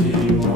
see you.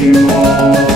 You.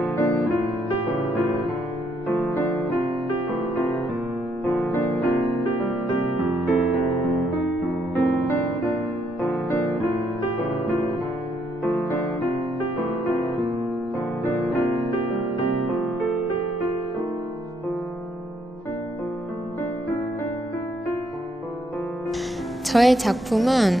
저의 작품은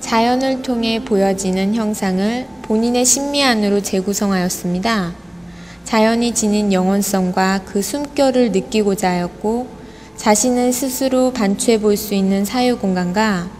자연을 통해 보여지는 형상을 본인의 심미 안으로 재구성하였습니다. 자연이 지닌 영원성과 그 숨결을 느끼고자 하였고 자신을 스스로 반추해 볼 수 있는 사유 공간과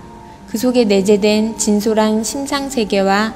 그 속에 내재된 진솔한 심상 세계와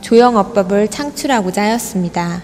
조형 어법을 창출하고자 하였습니다.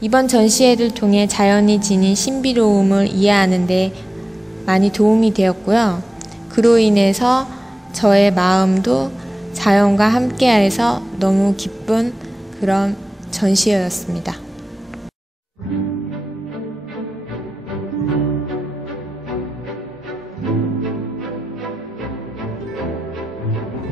이번 전시회를 통해 자연이 지닌 신비로움을 이해하는 데 많이 도움이 되었고요. 그로 인해서 저의 마음도 자연과 함께해서 너무 기쁜 그런 전시회였습니다.